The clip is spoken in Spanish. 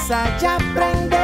casa aprender.